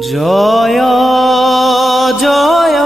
জয় জয়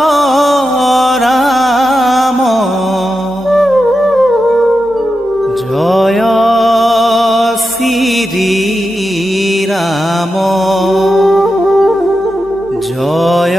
রাম। জয় শ্রী রাম জয়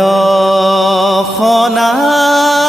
সনাতন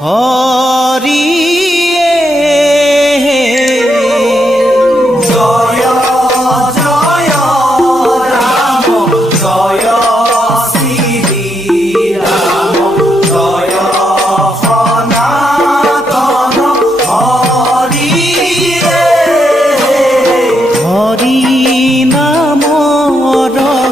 হয়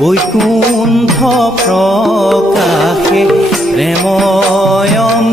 বৈকুণ্ঠ প্ৰকাশে প্ৰেময়ম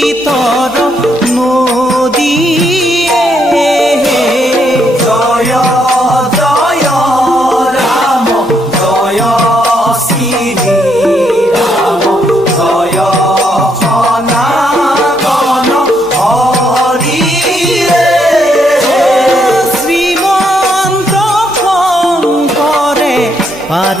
পাৰ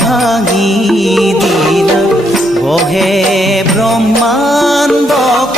ভাঙি দিলা। বহে ব্ৰহ্মাণ্ডক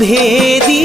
ভেদী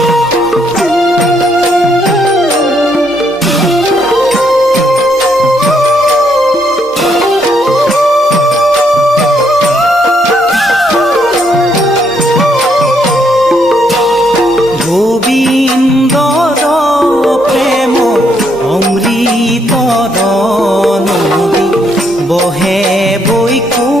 कोई कू